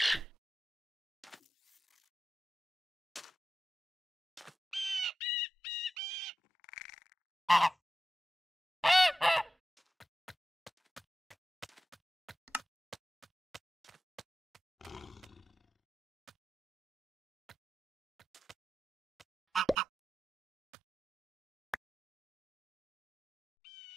life.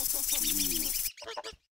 うん。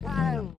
Wow.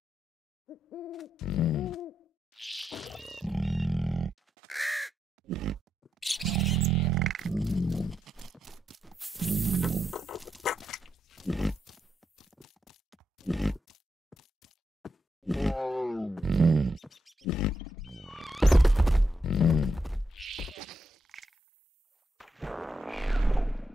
Mm-hmm.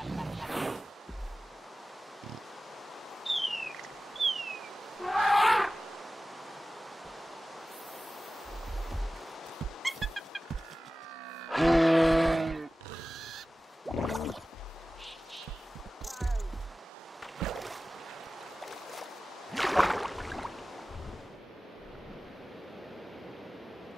あ!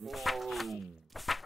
Mm.